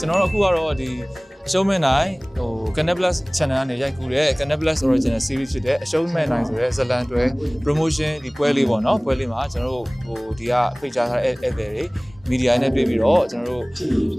ကျွန်တော်တို့အခုကတော့ဒီအရှုံးမဲ့နိုင်ဟို Canal Plus channel ကနေရိုက်ကူးတဲ့ Canal Plus original series ဖြစ်တဲ့အရှုံးမဲ့နိုင်ဆိုတဲ့ဇလန်တွဲ promotion ဒီပွဲလေးပေါ့နော်ပွဲလေးမှာကျွန်တော်တို့ဟိုဒီကဖိတ်ကြားထားတဲ့ဧည့်သည်တွေမီဒီယာနဲ့တွေ့ပြီးတော့ကျွန်တော်တို့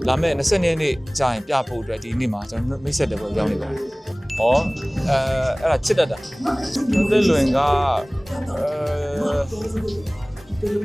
လာမယ့်20ရက်နေ့ကြာရင်ပြဖို့အတွက်ဒီနေ့မှာကျွန်တော်တို့မိတ်ဆက်တဲ့ပွဲရောက်နေပါတယ်။ဟောအဲအဲ့ဒါချစ်တတ်တာ။ကျွန်တော်လွင်ကအဲ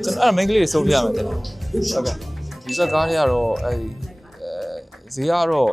ကျွန်တော်အဲ့မိန်းကလေးတွေဆုံးပြရမယ်တဲ့။ဟုတ်ကဲ့ဒီစကားတွေကတော့အဲ့ဒီအဲ ဈေးကတော့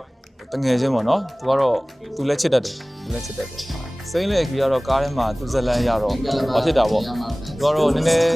တငယ်ချင်းပေါ့နော်။သူကတော့သူလည်းချစ်တတ်တယ်။သူလည်းချစ်တတ်တယ်။စိမ့်လေကြီးကတော့ကားထဲမှာသူဇလန်ရတော့မဖြစ်တာပေါ့။သူကတော့နည်းနည်း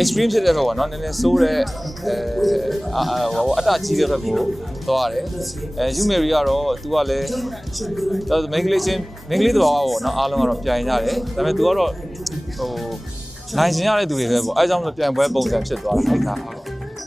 extreme ဖြစ်တဲ့ဘက်ပေါ့နော်။နည်းနည်းဆိုးတဲ့အဲအာဟိုအတကြီးတဲ့ဘက်ကိုသွားရတယ်။အဲယူမေရီကတော့သူကလည်းတော်မိန်းကလေးချင်းမိန်းကလေးတော်ပေါ့နော်အားလုံးကတော့ပြိုင်ကြတယ်။ဒါပေမဲ့သူကတော့ဟိုနိုင်ကျင်ရတဲ့သူတွေပဲပေါ့အဲအကြောင်းမလို့ပြိုင်ပွဲပုံစံဖြစ်သွားတာအဲ့ဒါ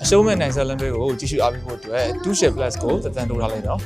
အရှုံးမဲ့နိုင်ဇလန်တွေကိုကြည့်ရှုအားပေးဖို့အတွက်2 share plus ကိုသက်တမ်းတိုးထားလိုက်တော့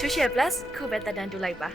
2 share plus ခုပဲတက်တန်းတူလိုက်ပါ။